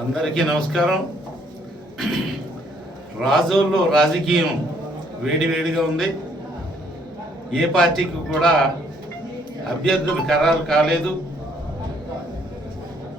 అందరికీ నమస్కారం. రాజోల్లో రాజకీయం వేడివేడిగా ఉంది. ఏ పార్టీకి కూడా అభ్యర్థులు ఖరారు కాలేదు.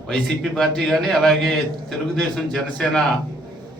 వైసీపీ పార్టీ కానీ అలాగే తెలుగుదేశం జనసేన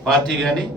పార్టీ కానీ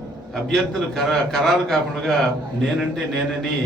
అభ్యర్థులు ఖరా ఖరారు కాకుండా నేనంటే నేనని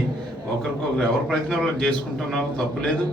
ఒకరికొకరు ఎవరి ప్రయత్నాలు చేసుకుంటున్నారో తప్పులేదు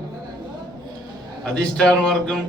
అధిష్టాన వర్గం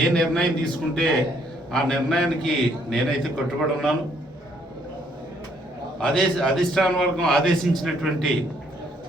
ఏ నిర్ణయం తీసుకుంటే ఆ నిర్ణయానికి నేనైతే కట్టుబడి ఉన్నాను అదే అధిష్టాన వర్గం ఆదేశించినటువంటి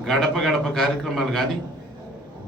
గడప గడప కార్యక్రమాలు కానీ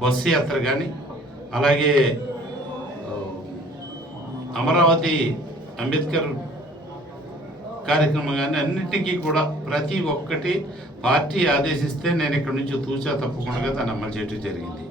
బస్సు యాత్ర కానీ అలాగే అమరావతి అంబేద్కర్ కార్యక్రమం కానీ అన్నిటికీ కూడా ప్రతి ఒక్కటి పార్టీ ఆదేశిస్తే నేను ఇక్కడి నుంచి తూచా తప్పకుండా దాన్ని అమలు చేయడం జరిగింది.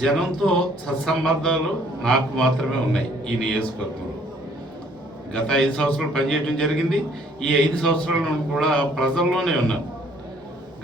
జనంతో సత్సంబంధాలు నాకు మాత్రమే ఉన్నాయి ఈ నియోజకవర్గంలో. గత ఐదు సంవత్సరాలు పనిచేయడం జరిగింది. ఈ ఐదు సంవత్సరాలను కూడా ప్రజల్లోనే ఉన్నాను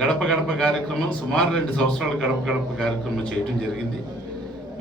గడప గడప కార్యక్రమం సుమారు రెండు సంవత్సరాలు గడప గడప కార్యక్రమం చేయటం జరిగింది.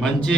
మంచి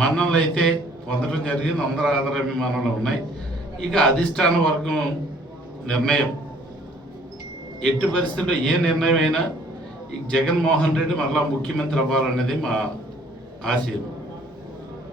మన్నలు అయితే పొందడం జరిగింది. అందరూ ఆదరాభిమానాలు ఉన్నాయి. ఇక అధిష్టాన వర్గం నిర్ణయం. ఎట్టి పరిస్థితుల్లో ఏ నిర్ణయం అయినా ఈ జగన్మోహన్ రెడ్డి మరలా ముఖ్యమంత్రి అవ్వాలనేది మా ఆశయం.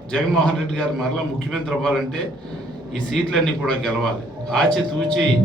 జగన్మోహన్ రెడ్డి గారు మరలా ముఖ్యమంత్రి అవ్వాలంటే ఈ సీట్లన్నీ కూడా గెలవాలి. ఆచి తూచి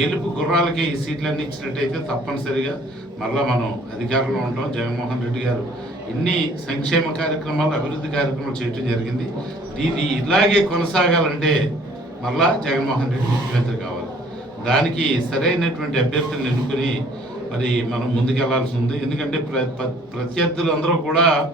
గెలుపు గుర్రాలకే ఈ సీట్లన్నీ ఇచ్చినట్టయితే తప్పనిసరిగా మరలా మనం అధికారంలో ఉంటాం. జగన్మోహన్ రెడ్డి గారు ఎన్ని సంక్షేమ కార్యక్రమాలు అభివృద్ధి కార్యక్రమాలు చేయడం జరిగింది. దీన్ని ఇలాగే కొనసాగాలంటే మరలా జగన్మోహన్ రెడ్డి ముఖ్యమంత్రి కావాలి. దానికి సరైనటువంటి అభ్యర్థులను ఎన్నుకొని మరి మనం ముందుకెళ్ళాల్సి ఉంది. ఎందుకంటే ప్ర- ప్రత్యర్థులు అందరూ కూడా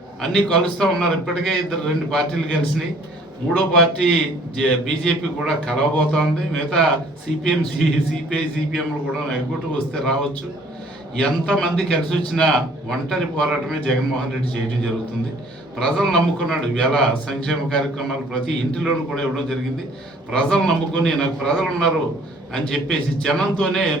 అన్ని కలుస్తూ ఉన్నారు. ఇప్పటికే ఇద్దరు రెండు పార్టీలు కలిసినాయి మూడో పార్టీ జే- బీజేపీ కూడా కలవబోతోంది. మిగతా సిపిఎం సిపిఐ సిపిఎంలు కూడా ఎగ్గొట్టు వస్తే రావచ్చు. ఎంతమంది కలిసి వచ్చినా ఒంటరి పోరాటమే జగన్మోహన్ రెడ్డి చేయడం జరుగుతుంది. ప్రజలు నమ్ముకున్నాడు. ఎలా సంక్షేమ కార్యక్రమాలు ప్రతి ఇంటిలోనూ కూడా ఇవ్వడం జరిగింది. ప్రజలు నమ్ముకుని నాకు ప్రజలు ఉన్నారు అని చెప్పేసి జనంతోనే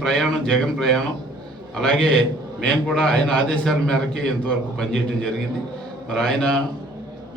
ప్రయాణం జగన్ ప్రయాణం. అలాగే మేము కూడా ఆయన ఆదేశాల మేరకే ఇంతవరకు పనిచేయడం జరిగింది. మరి ఆయన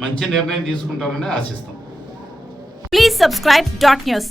మంచి నిర్ణయం తీసుకుంటారని ఆశిస్తాం. Please subscribe dot news